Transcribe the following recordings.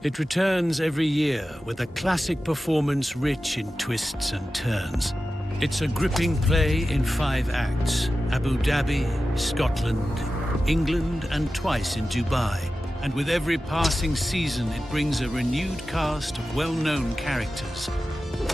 It returns every year with a classic performance rich in twists and turns. It's a gripping play in five acts Abu Dhabi, Scotland, England, and twice in Dubai. And with every passing season, it brings a renewed cast of well known characters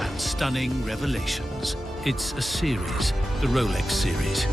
and stunning revelations. It's a series, the Rolex series.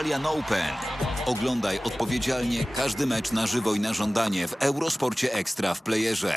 Australian Open. Oglądaj odpowiedzialnie każdy mecz na żywo i na żądanie w Eurosporcie Extra w playerze.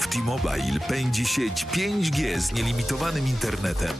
W T-Mobile pędzi sieć 5G z nielimitowanym internetem.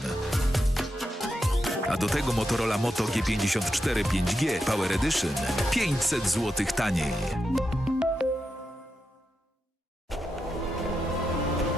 A do tego Motorola Moto G54 5G Power Edition 500 zł taniej.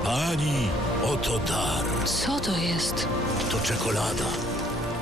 Pani, oto dar. Co to jest? To czekolada.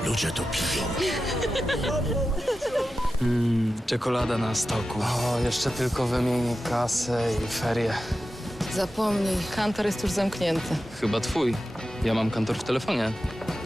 Ludzie to piją. Czekolada na stoku. O, jeszcze tylko wymieni kasę i ferie. Zapomnij, kantor jest już zamknięty. Chyba twój. Ja mam kantor w telefonie.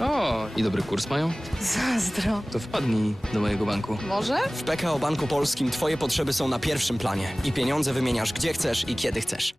O, i dobry kurs mają? Zazdro. To wpadnij do mojego banku. Może? W PKO Banku Polskim twoje potrzeby są na pierwszym planie i pieniądze wymieniasz gdzie chcesz i kiedy chcesz.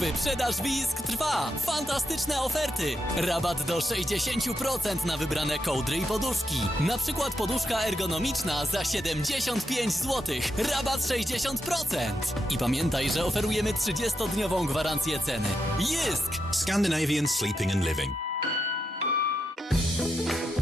Wyprzedaż Wisk trwa! Fantastyczne oferty! Rabat do 60% na wybrane kołdry i poduszki. Na przykład poduszka ergonomiczna za 75 zł. Rabat 60%! I pamiętaj, że oferujemy 30-dniową gwarancję ceny. Jisk! Scandinavian Sleeping and Living.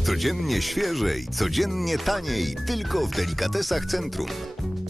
Codziennie świeżej, codziennie taniej, tylko w delikatesach centrum.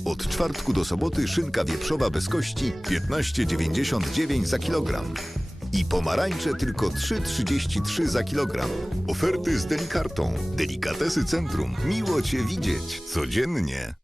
Od czwartku do soboty szynka wieprzowa bez kości 15,99 za kilogram. I pomarańcze tylko 3,33 za kilogram. Oferty z Delikartą. Delikatesy Centrum. Miło Cię widzieć. Codziennie.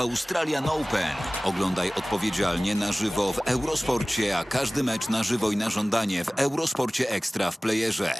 Australian Open. Oglądaj odpowiedzialnie na żywo w Eurosporcie, a każdy mecz na żywo i na żądanie w Eurosporcie Extra w playerze.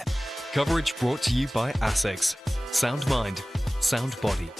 Coverage brought to you by ASICS. Sound mind, sound body.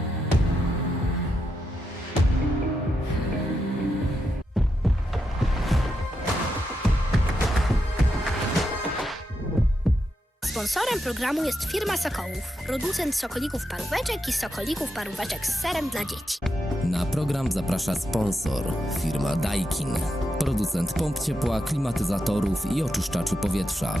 Sponsorem programu jest firma Sokołów, producent sokolików paróweczek i sokolików paróweczek z serem dla dzieci. Na program zaprasza sponsor, firma Daikin, producent pomp ciepła, klimatyzatorów i oczyszczaczy powietrza.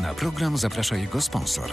Na program zaprasza jego sponsor,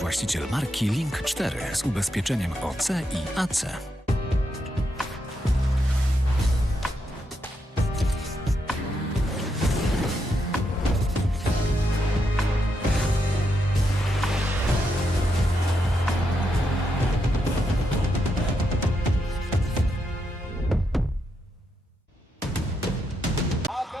właściciel marki Link 4 z ubezpieczeniem OC i AC.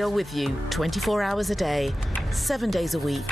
Are with you 24 hours a day, seven days a week,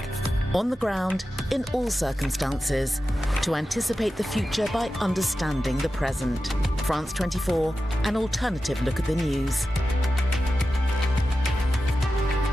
on the ground, in all circumstances, to anticipate the future by understanding the present. France 24, an alternative look at the news.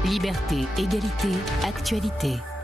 Liberté, égalité, actualité.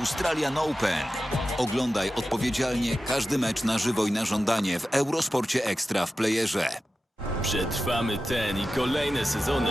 Australian Open. Oglądaj odpowiedzialnie każdy mecz na żywo i na żądanie w Eurosporcie Ekstra w playerze. Przetrwamy ten i kolejne sezony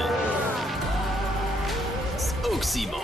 z Oximo.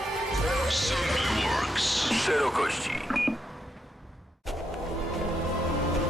Works. Szerokości.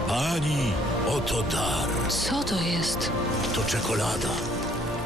Pani, oto dar. Co to jest? To czekolada.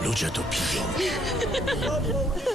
Ludzie to piją.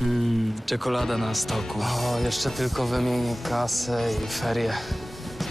Mmm, czekolada na stoku. O, jeszcze tylko wymienię kasę i ferie.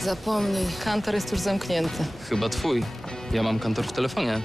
Zapomnij, kantor jest już zamknięty. Chyba twój. Ja mam kantor w telefonie.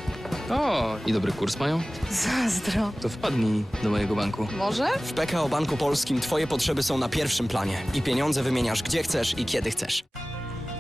O, i dobry kurs mają? Zazdro. To wpadnij do mojego banku. Może? W PKO Banku Polskim twoje potrzeby są na pierwszym planie i pieniądze wymieniasz gdzie chcesz i kiedy chcesz.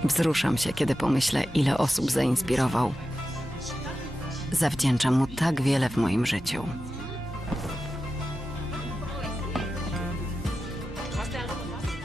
Wzruszam się, kiedy pomyślę, ile osób zainspirował. Zawdzięczam mu tak wiele w moim życiu.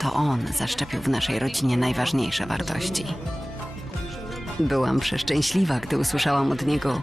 To on zaszczepił w naszej rodzinie najważniejsze wartości. Byłam przeszczęśliwa, gdy usłyszałam od niego: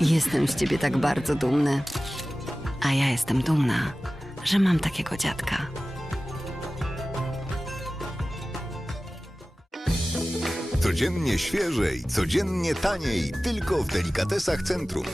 Jestem z ciebie tak bardzo dumny. A ja jestem dumna, że mam takiego dziadka. Codziennie świeżej, codziennie taniej, tylko w delikatesach centrum.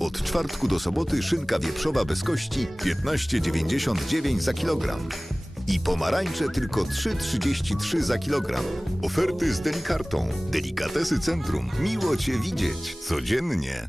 Od czwartku do soboty szynka wieprzowa bez kości 15,99 za kilogram. I pomarańcze tylko 3,33 za kilogram. Oferty z Delikartą. Delikatesy Centrum. Miło Cię widzieć. Codziennie.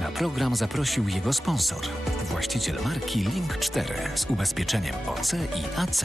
Na program zaprosił jego sponsor, właściciel marki Link 4 z ubezpieczeniem OC i AC.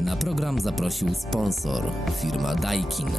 Na program zaprosił sponsor, firma Daikin,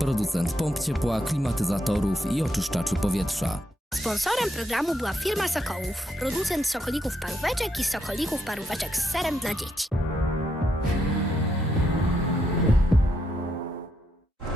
producent pomp ciepła, klimatyzatorów i oczyszczaczy powietrza. Sponsorem programu była firma Sokołów, producent sokolików paróweczek i sokolików paróweczek z serem dla dzieci.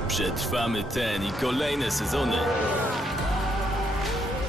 Przetrwamy ten i kolejne sezony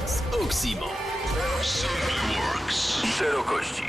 z Oximo. Works. Szerokości.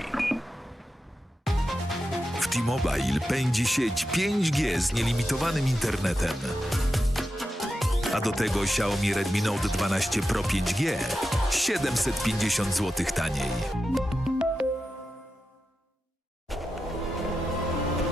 W T-Mobile pędzi sieć 5G z nielimitowanym internetem. A do tego Xiaomi Redmi Note 12 Pro 5G 750 zł taniej.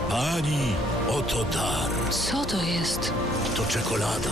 Pani, oto dar. Co to jest? To czekolada.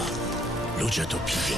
Ludzie to piją.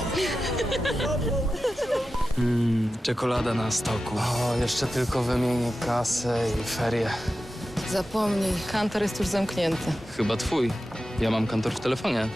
Mmm, czekolada na stoku. O, jeszcze tylko wymienię kasę i ferie. Zapomnij, kantor jest już zamknięty. Chyba twój. Ja mam kantor w telefonie.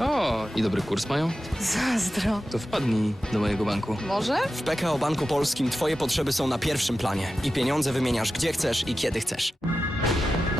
O, i dobry kurs mają? Zazdro. To wpadnij do mojego banku. Może? W PKO Banku Polskim twoje potrzeby są na pierwszym planie i pieniądze wymieniasz gdzie chcesz i kiedy chcesz.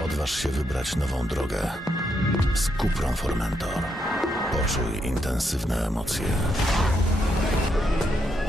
Odważ się wybrać nową drogę. Z Cuprą Formentor. Poczuj intensywne emocje.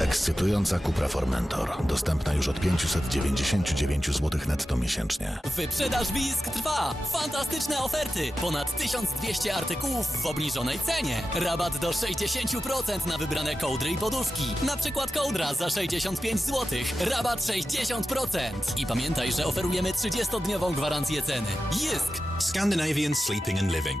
Ekscytująca Cupra Formentor. Dostępna już od 599 zł netto miesięcznie. Wyprzedaż Bisk trwa! Fantastyczne oferty! Ponad 1200 artykułów w obniżonej cenie. Rabat do 60% na wybrane kołdry i poduszki. Na przykład kołdra za 65 zł. Rabat 60%. I pamiętaj, że oferujemy 30-dniową gwarancję ceny. Jysk! Scandinavian Sleeping and Living.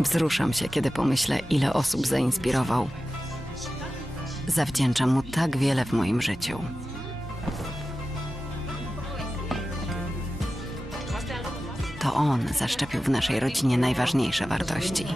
Wzruszam się, kiedy pomyślę, ile osób zainspirował. Zawdzięczam mu tak wiele w moim życiu. To on zaszczepił w naszej rodzinie najważniejsze wartości.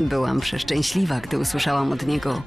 Byłam przeszczęśliwa, gdy usłyszałam od niego: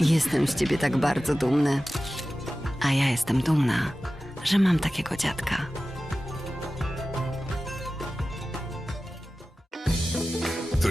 Jestem z ciebie tak bardzo dumny. A ja jestem dumna, że mam takiego dziadka.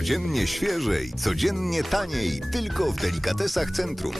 Codziennie świeżej, codziennie taniej, tylko w delikatesach centrum.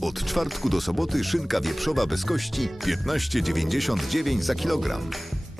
Od czwartku do soboty szynka wieprzowa bez kości 15,99 za kilogram.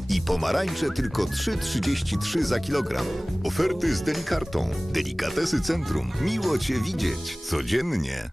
I pomarańcze tylko 3,33 za kilogram. Oferty z Delikartą. Delikatesy Centrum. Miło Cię widzieć. Codziennie.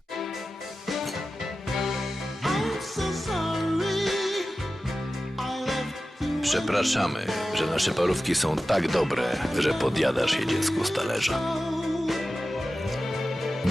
Przepraszamy, że nasze parówki są tak dobre, że podjadasz je dziecku z talerza.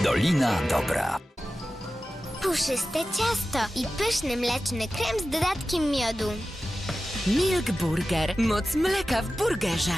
Dolina Dobra. Puszyste ciasto i pyszny mleczny krem z dodatkiem miodu. Milk Burger. Moc mleka w burgerze.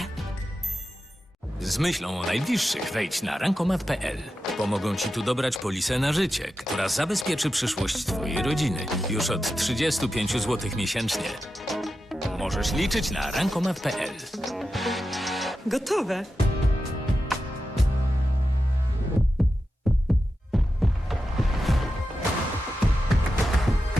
Z myślą o najbliższych wejdź na rankomat.pl. Pomogą Ci tu dobrać polisę na życie, która zabezpieczy przyszłość Twojej rodziny już od 35 zł miesięcznie. Możesz liczyć na rankomat.pl. Gotowe.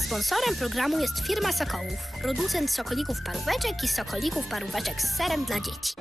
Sponsorem programu jest firma Sokołów, producent sokolików paróweczek i sokolików paróweczek z serem dla dzieci.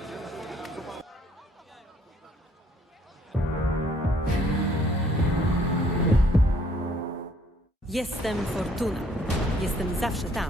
Jestem Fortuna. Jestem zawsze tam,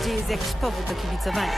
gdzie jest jakiś powód do kibicowania.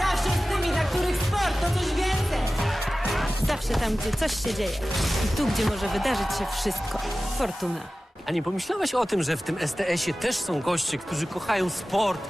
Zawsze z tymi, dla których sport to coś więcej. Zawsze tam, gdzie coś się dzieje. I tu, gdzie może wydarzyć się wszystko. Fortuna. A nie pomyślałaś o tym, że w tym STS-ie też są goście, którzy kochają sport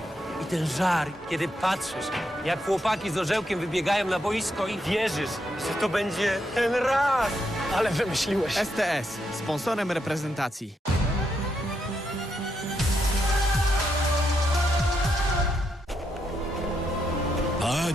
i ten żar, kiedy patrzysz, jak chłopaki z orzełkiem wybiegają na boisko i wierzysz, że to będzie ten raz. Ale wymyśliłeś. STS, sponsorem reprezentacji.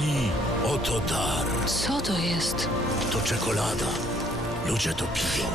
Pani, oto dar. Co to jest? To czekolada. Ludzie to piją.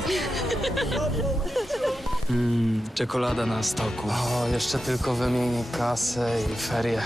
Mmm, czekolada na stoku. O, jeszcze tylko wymienię kasę i ferie.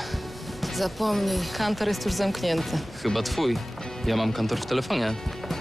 Zapomnij, kantor jest już zamknięty. Chyba twój. Ja mam kantor w telefonie.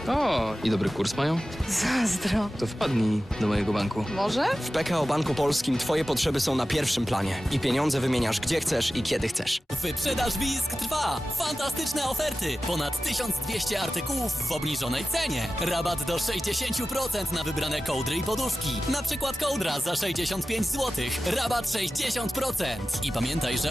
O, i dobry kurs mają? Zazdro. To wpadnij do mojego banku. Może? W PKO Banku Polskim twoje potrzeby są na pierwszym planie i pieniądze wymieniasz gdzie chcesz i kiedy chcesz. Wyprzedaż Bisk trwa! Fantastyczne oferty! Ponad 1200 artykułów w obniżonej cenie. Rabat do 60% na wybrane kołdry i poduszki. Na przykład kołdra za 65 zł. Rabat 60%. I pamiętaj, że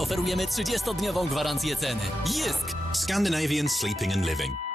oferujemy 30-dniową gwarancję ceny. Jisk! Scandinavian Sleeping and Living.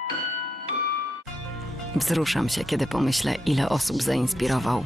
Wzruszam się, kiedy pomyślę, ile osób zainspirował.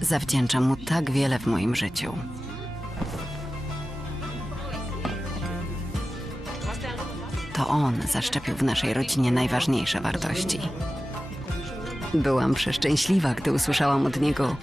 Zawdzięczam mu tak wiele w moim życiu. To on zaszczepił w naszej rodzinie najważniejsze wartości. Byłam przeszczęśliwa, gdy usłyszałam od niego: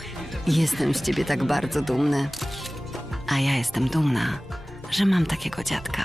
Jestem z ciebie tak bardzo dumny. A ja jestem dumna, że mam takiego dziadka.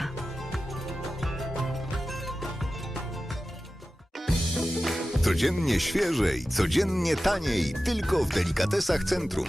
Codziennie świeżej, codziennie taniej, tylko w delikatesach Centrum.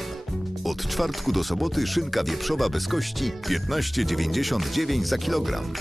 Od czwartku do soboty szynka wieprzowa bez kości 15,99 za kilogram.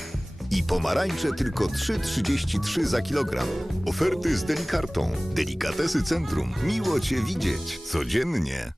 I pomarańcze tylko 3,33 za kilogram. Oferty z Delikartą. Delikatesy Centrum. Miło Cię widzieć. Codziennie.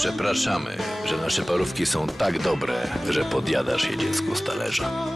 Przepraszamy, że nasze parówki są tak dobre, że podjadasz je dziecku z talerza.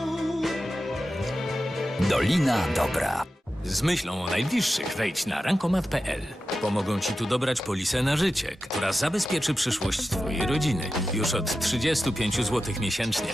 Dolina Dobra. Z myślą o najbliższych wejdź na rankomat.pl. Pomogą Ci tu dobrać polisę na życie, która zabezpieczy przyszłość Twojej rodziny już od 35 zł miesięcznie.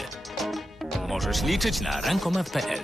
Możesz liczyć na rankomat.pl.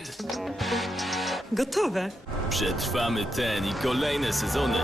Gotowe. Przetrwamy ten i kolejne sezony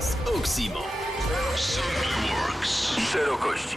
z Uximo. Szerokości.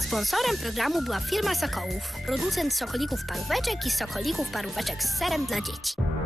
Sponsorem programu była firma Sokołów, producent sokolików paróweczek i sokolików paróweczek z serem dla dzieci.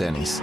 Tennis,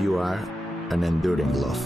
you are an enduring love.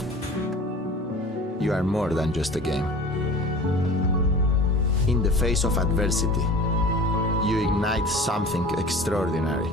You are more than just a game. In the face of adversity, you ignite something extraordinary.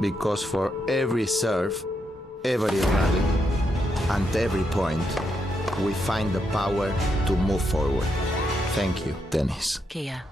Because for every serve, every rally, and every point, we find the power to move forward. Thank you, tennis. Kia,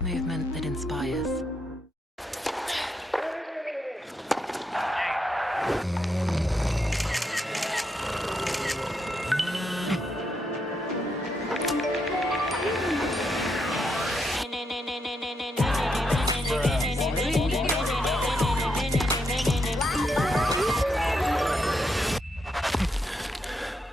movement that inspires.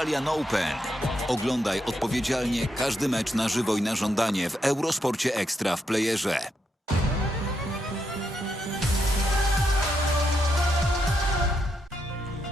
Australian Open. Oglądaj odpowiedzialnie każdy mecz na żywo i na żądanie w Eurosporcie Ekstra w playerze.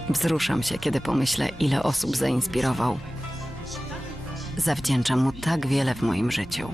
Wzruszam się, kiedy pomyślę, ile osób zainspirował. Zawdzięczam mu tak wiele w moim życiu.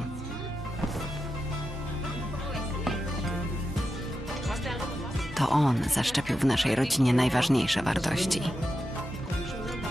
To on zaszczepił w naszej rodzinie najważniejsze wartości.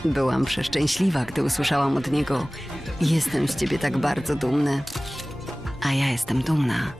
Byłam przeszczęśliwa, gdy usłyszałam od niego: Jestem z ciebie tak bardzo dumny. A ja jestem dumna,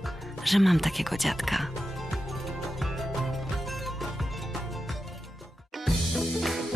że mam takiego dziadka.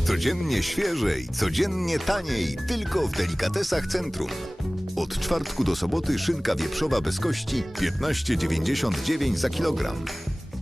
Codziennie świeżej, codziennie taniej, tylko w delikatesach centrum. Od czwartku do soboty szynka wieprzowa bez kości 15,99 za kilogram.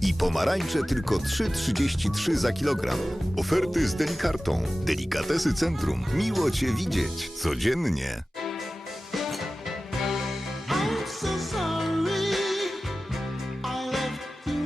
I pomarańcze tylko 3,33 za kilogram. Oferty z Delikartą. Delikatesy Centrum. Miło Cię widzieć. Codziennie.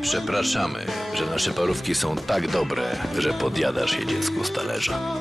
Przepraszamy, że nasze parówki są tak dobre, że podjadasz je dziecku z talerza.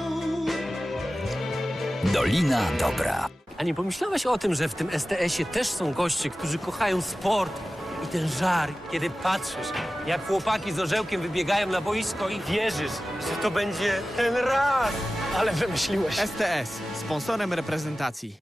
Dolina Dobra. A nie pomyślałeś o tym, że w tym STS-ie też są goście, którzy kochają sport i ten żar, kiedy patrzysz, jak chłopaki z orzełkiem wybiegają na boisko i wierzysz, że to będzie ten raz. Ale wymyśliłeś. STS, sponsorem reprezentacji.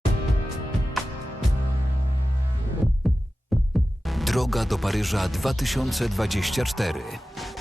Droga do Paryża 2024.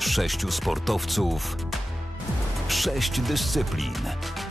Sześciu sportowców, sześć dyscyplin,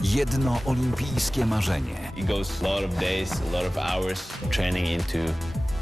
jedno olimpijskie marzenie. It goes a lot of days, a lot of hours training into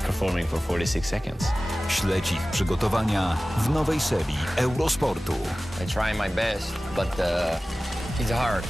performing for 46 seconds. Śledź ich przygotowania w nowej serii Eurosportu. I try my best, but uh, it's hard.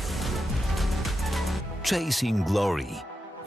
Chasing Glory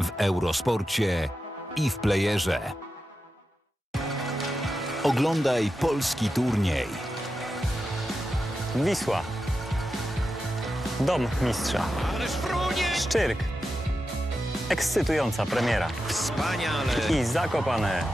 w Eurosporcie i w playerze. Oglądaj polski turniej. Wisła. Dom mistrza. Szczyrk. Ekscytująca premiera. Wspaniale. I zakopane.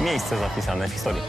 Miejsce zapisane w historii.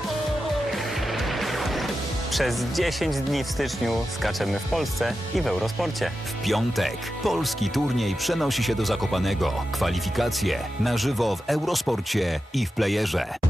Przez 10 dni w styczniu skaczemy w Polsce i w Eurosporcie. W piątek polski turniej przenosi się do Zakopanego. Kwalifikacje na żywo w Eurosporcie i w playerze.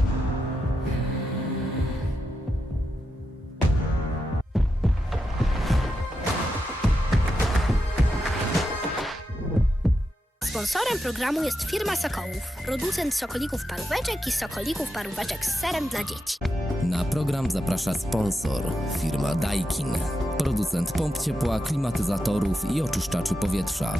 Sponsorem programu jest firma Sokołów, producent sokolików paróweczek i sokolików paróweczek z serem dla dzieci. Na program zaprasza sponsor, firma Daikin, producent pomp ciepła, klimatyzatorów i oczyszczaczy powietrza.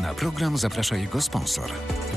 Na program zaprasza jego sponsor,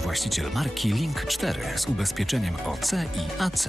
właściciel marki Link 4 z ubezpieczeniem OC i AC.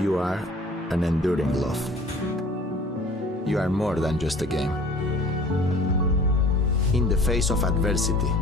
You are an enduring love. You are more than just a game. In the face of adversity,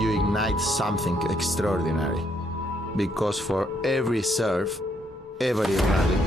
you ignite something extraordinary. Because for every serve, every rally,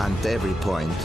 and every point,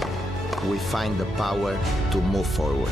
we find the power to move forward.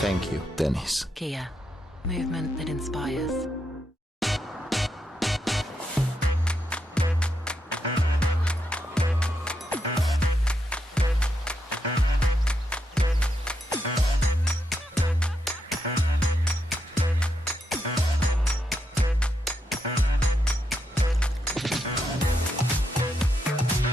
Thank you, tennis. Kia, movement that inspires.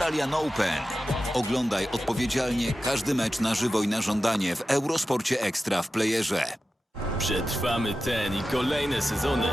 Australian Open. Oglądaj odpowiedzialnie każdy mecz na żywo i na żądanie w Eurosporcie Ekstra w playerze. Przetrwamy ten i kolejne sezony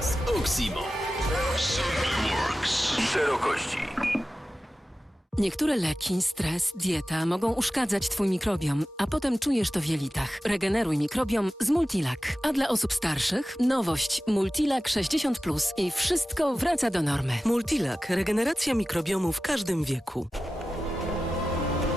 z Oximo. Szerokości. Niektóre leki, stres, dieta mogą uszkadzać Twój mikrobiom, a potem czujesz to w jelitach. Regeneruj mikrobiom z Multilak. A dla osób starszych nowość Multilak 60 plus i wszystko wraca do normy. Multilak. Regeneracja mikrobiomu w każdym wieku.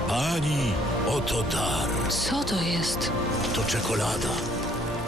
Pani, oto dar. Co to jest? To czekolada.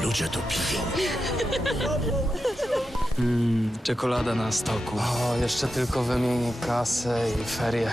Ludzie to piją. Mmm, czekolada na stoku. O, jeszcze tylko wymienię kasę i ferie.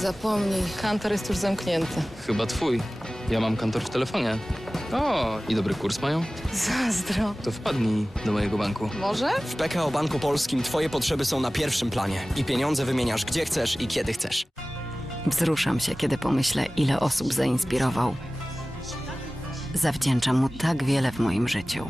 Zapomnij, kantor jest już zamknięty. Chyba twój. Ja mam kantor w telefonie. O, i dobry kurs mają? Zazdro. To wpadnij do mojego banku. Może? W PKO Banku Polskim twoje potrzeby są na pierwszym planie i pieniądze wymieniasz gdzie chcesz i kiedy chcesz. Wzruszam się, kiedy pomyślę, ile osób zainspirował. Zawdzięczam mu tak wiele w moim życiu.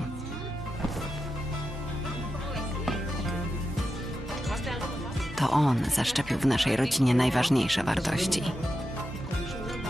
To on zaszczepił w naszej rodzinie najważniejsze wartości.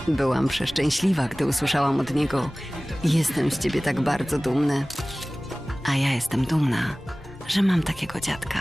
Byłam przeszczęśliwa, gdy usłyszałam od niego: Jestem z ciebie tak bardzo dumny. A ja jestem dumna, że mam takiego dziadka.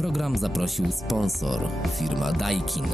Program zaprosił sponsor, firma Daikin.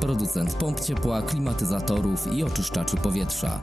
Producent pomp ciepła, klimatyzatorów i oczyszczaczy powietrza.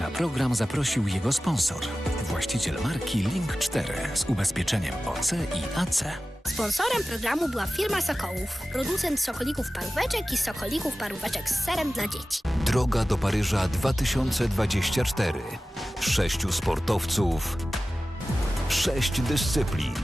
Na program zaprosił jego sponsor, właściciel marki Link 4 z ubezpieczeniem OC i AC. Sponsorem programu była firma Sokołów, producent sokolików paróweczek i sokolików paróweczek z serem dla dzieci. Droga do Paryża 2024. Sześciu sportowców, sześć dyscyplin,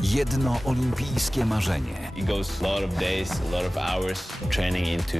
jedno olimpijskie marzenie. It goes a lot of days, a lot of hours training into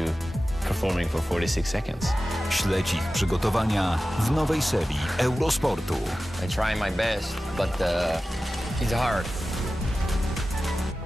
performing for 46 seconds. Śledź ich przygotowania w nowej serii Eurosportu. I try my best, but uh, it's hard.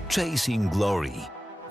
Chasing Glory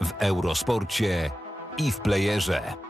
w Eurosporcie i w playerze.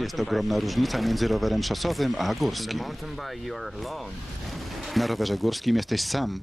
Jest ogromna różnica między rowerem szosowym a górskim. Na rowerze górskim jesteś sam.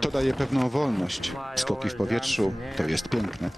To daje pewną wolność. Skoki w powietrzu to jest piękne.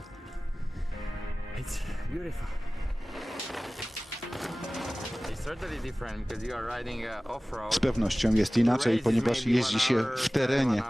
Z pewnością jest inaczej, ponieważ jeździ się w terenie.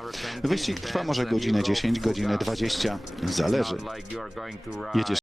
Wyścig trwa może godzinę 10, godzinę 20. Zależy. Jedziesz